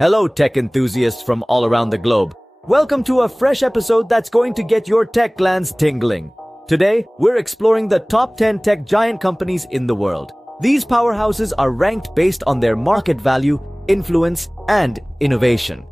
Hello, tech enthusiasts from all around the globe. Welcome to a fresh episode that's going to get your tech glands tingling. Today, we're exploring the top 10 tech giant companies in the world. These powerhouses are ranked based on their market value, influence, and innovation.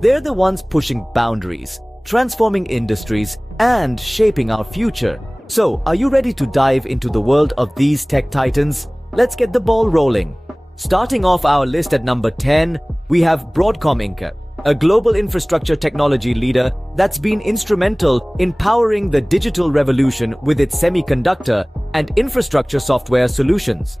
They're the ones pushing boundaries, transforming industries, and shaping our future. So, are you ready to dive into the world of these tech titans? Let's get the ball rolling. Starting off our list at number 10, we have Broadcom Inc., a global infrastructure technology leader that's been instrumental in powering the digital revolution with its semiconductor and infrastructure software solutions.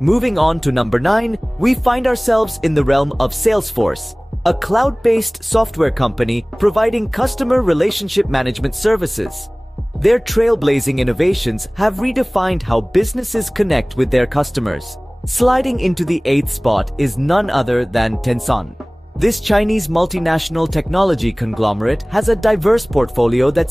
Moving on to number 9, we find ourselves in the realm of Salesforce, a cloud-based software company providing customer relationship management services. Their trailblazing innovations have redefined how businesses connect with their customers. Sliding into the eighth spot is none other than Tencent. This Chinese multinational technology conglomerate has a diverse portfolio that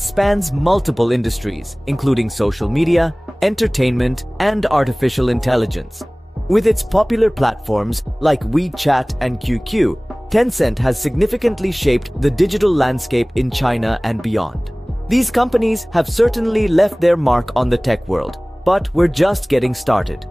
spans multiple industries, including social media, entertainment, and artificial intelligence. With its popular platforms like WeChat and QQ, Tencent has significantly shaped the digital landscape in China and beyond. These companies have certainly left their mark on the tech world, but we're just getting started.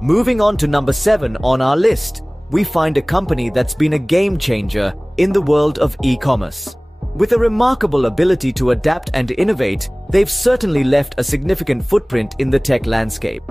Moving on to number 7 on our list, we find a company that's been a game changer in the world of e-commerce. With a remarkable ability to adapt and innovate, they've certainly left a significant footprint in the tech landscape.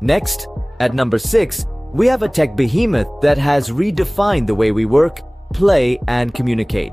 Next, at number 6, we have a tech behemoth that has redefined the way we work, play, and communicate.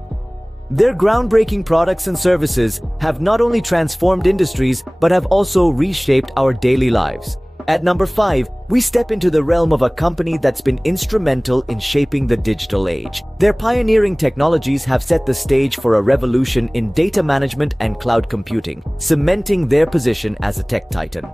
Their groundbreaking products and services have not only transformed industries but have also reshaped our daily lives. At number 5, we step into the realm of a company that's been instrumental in shaping the digital age. Their pioneering technologies have set the stage for a revolution in data management and cloud computing, cementing their position as a tech titan.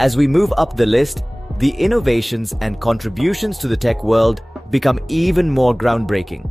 As we move up the list, the innovations and contributions to the tech world become even more groundbreaking.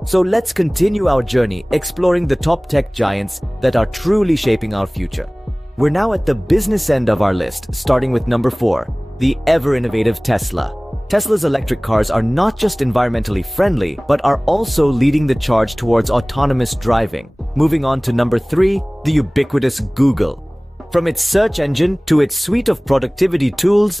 So let's continue our journey exploring the top tech giants that are truly shaping our future. We're now at the business end of our list, starting with number 4, the ever-innovative Tesla. Tesla's electric cars are not just environmentally friendly, but are also leading the charge towards autonomous driving. Moving on to number 3, the ubiquitous Google. From its search engine to its suite of productivity tools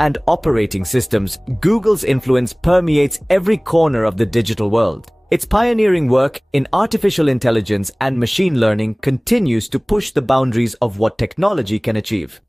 and operating systems, Google's influence permeates every corner of the digital world. Its pioneering work in artificial intelligence and machine learning continues to push the boundaries of what technology can achieve.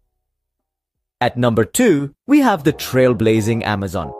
At number 2, we have the trailblazing Amazon.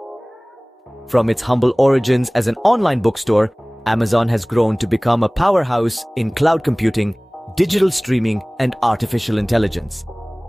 From its humble origins as an online bookstore, Amazon has grown to become a powerhouse in cloud computing, digital streaming, and artificial intelligence.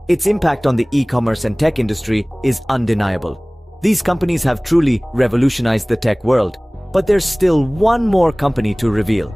Its impact on the e-commerce and tech industry is undeniable. These companies have truly revolutionized the tech world, but there's still one more company to reveal.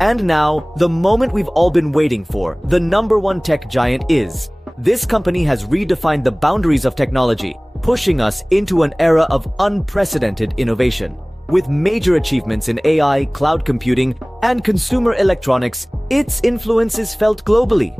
And now, the moment we've all been waiting for, the number one tech giant is. This company has redefined the boundaries of technology, pushing us into an era of unprecedented innovation. With major achievements in AI, cloud computing, and consumer electronics, its influence is felt globally.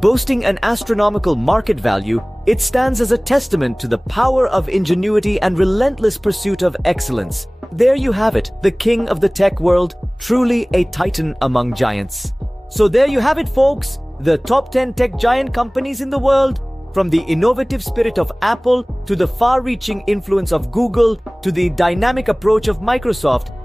Boasting an astronomical market value, it stands as a testament to the power of ingenuity and relentless pursuit of excellence. There you have it, the king of the tech world, truly a titan among giants. So there you have it, folks, the top 10 tech giant companies in the world. From the innovative spirit of Apple to the far reaching influence of Google to the dynamic approach of Microsoft,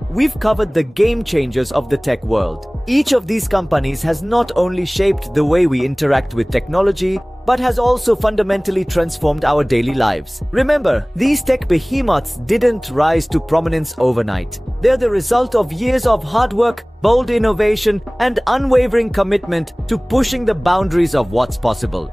we've covered the game changers of the tech world. Each of these companies has not only shaped the way we interact with technology, but has also fundamentally transformed our daily lives. Remember, these tech behemoths didn't rise to prominence overnight. They're the result of years of hard work, bold innovation, and unwavering commitment to pushing the boundaries of what's possible.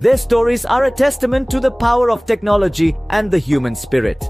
Their stories are a testament to the power of technology and the human spirit.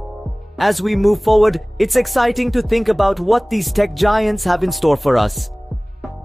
As we move forward, it's exciting to think about what these tech giants have in store for us.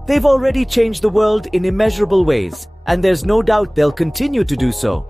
They've already changed the world in immeasurable ways, and there's no doubt they'll continue to do so.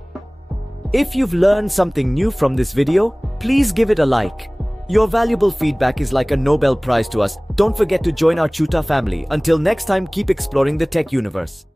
If you've learned something new from this video, please give it a like. Your valuable feedback is like a Nobel Prize to us. Don't forget to join our Chuta family. Until next time, keep exploring the tech universe.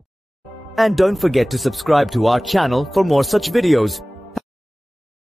And don't forget to subscribe to our channel for more such videos.